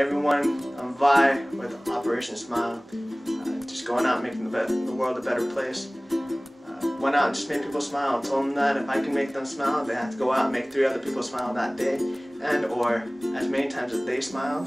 everyone I'm Vi with Operation Smile. Uh, just going out and making the, the world a better place. Uh, went out and just made people smile. Told them that if I can make them smile, they have to go out and make three other people smile that day. And or as many times as they smile,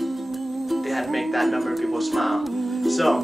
they had to make that number of people smile. So,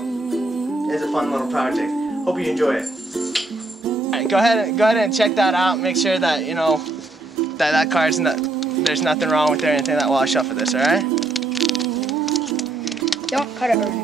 it's a fun little project. Hope you enjoy it. Go ahead go ahead and check that out. Make sure that, you know, that that card's not there's nothing wrong with it or anything that while I shuffle this, alright? Don't cut it early.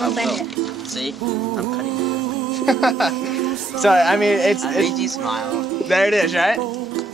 Or bend it. See? I'm cutting. it. so I mean it's, I it's made you smile. there it is, right?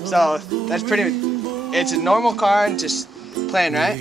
So that's pretty it's a normal card, just plain, right?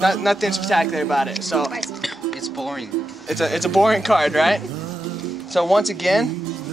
Not, nothing spectacular about it. So It's boring. it's a it's a boring card, right? So once again,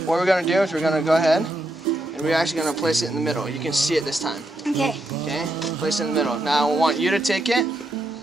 what we're gonna do is we're gonna go ahead and we're actually gonna place it in the middle. You can see it this time. Okay. Okay? Place it in the middle. Now I want you to take it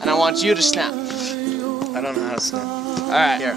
and I want you to snap. I don't know how to snap. Alright. Here.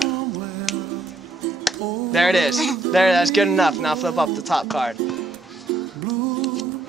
There it is. There, that's good enough. Now flip up the top card.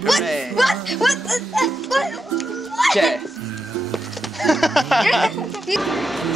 What? Hooray. What? What? What? What? What? Okay. Is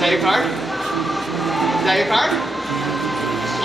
that your card? Is that your card?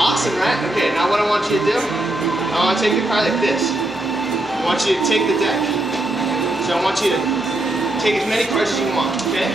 Awesome, right? Okay, now what I want you to do, I want to take your card like this. I want you to take the deck. So I want you to take as many cards as you want, okay?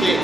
Okay,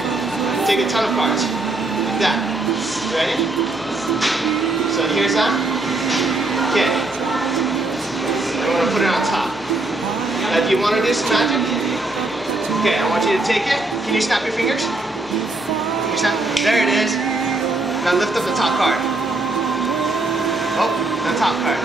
take a ton of cards. Like that. Ready? So here's that. Okay. I'm gonna put it on top. Now, do you want to do some magic? Okay, I want you to take it. Can you snap your fingers? Can you snap? There it is. Now lift up the top card. Oh, the top card.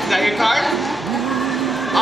Is that your card?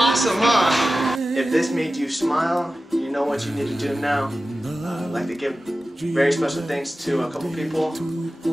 Awesome, huh? If this made you smile, you know what you need to do now. Uh, I'd like to give very special thanks to a couple people.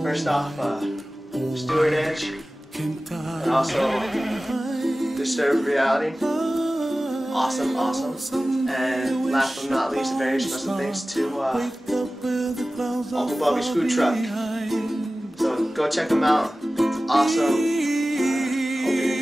First off, uh, Stuart Edge, and also Disturbed Reality. Awesome, awesome. And last but not least, very special thanks to uh, Uncle Bobby's Food Truck. So go check them out. It's awesome.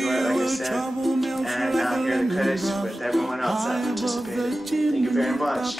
Enjoy it, uh, like I said. And now here are the credits with everyone else uh, that participated. Thank you very much.